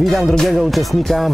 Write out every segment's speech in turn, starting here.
Witam drugiego uczestnika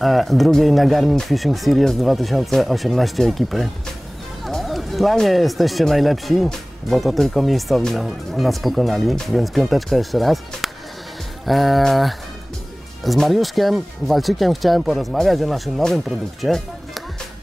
e, drugiej na Garmin Fishing Series 2018 ekipy. Dla mnie jesteście najlepsi, bo to tylko miejscowi na, nas pokonali, więc piąteczka jeszcze raz. E, z Mariuszkiem Walczykiem chciałem porozmawiać o naszym nowym produkcie,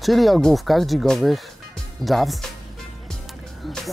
czyli o główkach jigowych Javs.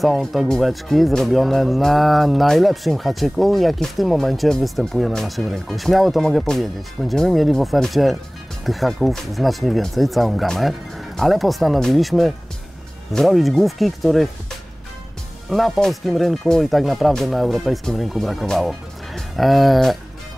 Są to główeczki zrobione na najlepszym haczyku, jaki w tym momencie występuje na naszym rynku. Śmiało to mogę powiedzieć. Będziemy mieli w ofercie tych haków znacznie więcej, całą gamę, ale postanowiliśmy zrobić główki, których na polskim rynku i tak naprawdę na europejskim rynku brakowało. E,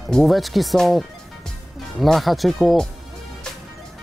główeczki są na haczyku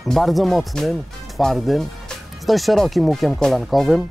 bardzo mocnym, twardym, z dość szerokim łukiem kolankowym,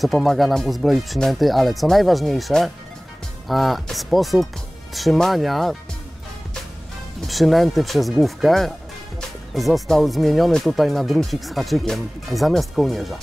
co pomaga nam uzbroić przynęty, ale co najważniejsze, a sposób trzymania przynęty przez główkę został zmieniony tutaj na drucik z haczykiem zamiast kołnierza.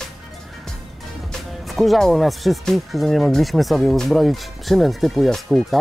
Wkurzało nas wszystkich, że nie mogliśmy sobie uzbroić przynęt typu jaskółka.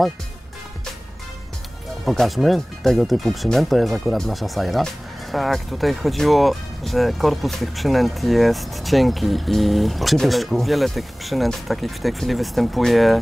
Pokażmy tego typu przynęt, to jest akurat nasza sajra. Tak, tutaj chodziło, że korpus tych przynęt jest cienki i wiele, wiele tych przynęt takich w tej chwili występuje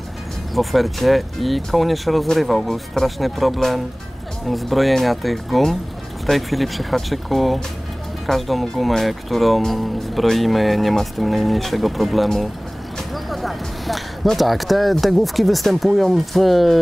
w ofercie i kołnierz rozrywał. Był straszny problem zbrojenia tych gum. W tej chwili przy haczyku każdą gumę, którą zbroimy nie ma z tym najmniejszego problemu. No tak, te, te główki występują w,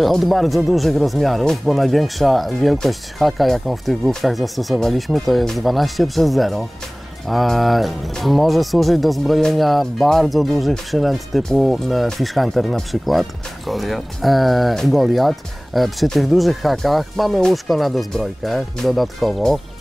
od bardzo dużych rozmiarów, bo największa wielkość haka, jaką w tych główkach zastosowaliśmy, to jest 12 przez 0. A może służyć do zbrojenia bardzo dużych przynęt typu e, Fish Hunter na przykład, Goliat. e, Goliat. E, przy tych dużych hakach mamy łóżko na dozbrojkę dodatkowo e,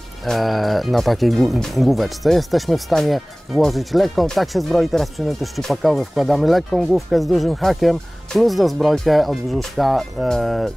na takiej główeczce. Jesteśmy w stanie włożyć lekką, tak się zbroi teraz przynęty szczupakowe, wkładamy lekką główkę z dużym hakiem plus dozbrojkę od brzuszka e,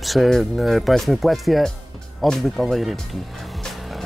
przy e, powiedzmy płetwie odbytowej rybki.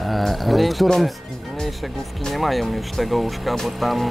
E, e, Mniejsze, którą mniejsze główki nie mają już tego łóżka, bo tam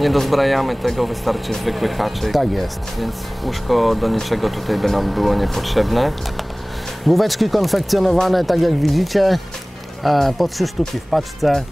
nie dozbrajamy tego, wystarczy zwykły haczyk. tak jest. Więc łóżko do niczego tutaj by nam było niepotrzebne. Główeczki konfekcjonowane, tak jak widzicie, e, po trzy sztuki w paczce.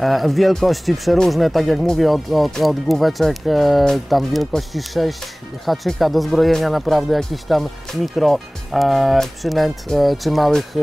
E, wielkości przeróżne, tak jak mówię, od, od, od główeczek e, tam wielkości 6 haczyka do zbrojenia naprawdę jakichś tam mikro e, przynęt, e, czy małych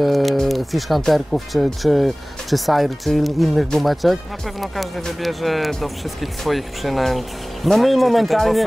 e, fish hunterków, czy, czy, czy sair, czy in- innych gumeczek. Na pewno każdy wybierze do wszystkich swoich przynęt. No my momentalnie-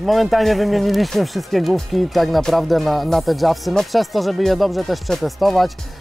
Momentalnie wymieniliśmy wszystkie główki tak naprawdę na, na te Javsy, no przez to, żeby je dobrze też przetestować, e, e,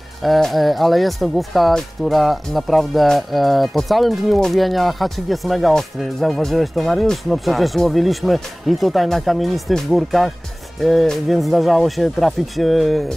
ale jest to główka, która naprawdę e, po całym dniu łowienia, haczyk jest mega ostry, zauważyłeś to Mariusz? No przecież Tak. łowiliśmy i tutaj na kamienistych górkach, e, więc zdarzało się trafić e,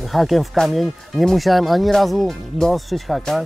hakiem w kamień. Nie musiałem ani razu doostrzyć haka.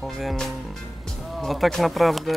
powiem, no tak naprawdę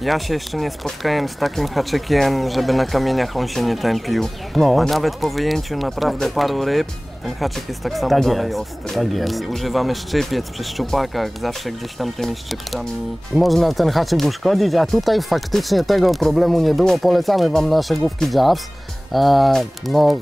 ja się jeszcze nie spotkałem z takim haczykiem, żeby na kamieniach on się nie tępił. No, A nawet po wyjęciu naprawdę paru ryb, ten haczyk jest tak samo Tak dalej jest, ostry. tak jest. I używamy szczypiec przy szczupakach, zawsze gdzieś tam tymi szczypcami można ten haczyk uszkodzić, a tutaj faktycznie tego problemu nie było. Polecamy Wam nasze główki Jabs. E, no,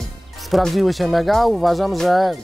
sprawdziły się mega. Uważam, że,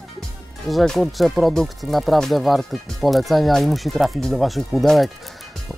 że kurczę, produkt naprawdę wart polecenia i musi trafić do Waszych pudełek.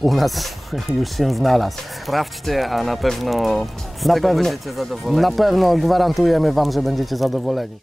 U nas już się znalazł. Sprawdźcie, a na pewno z Na tego pewno- będziecie zadowoleni. Na pewno gwarantujemy Wam, że będziecie zadowoleni.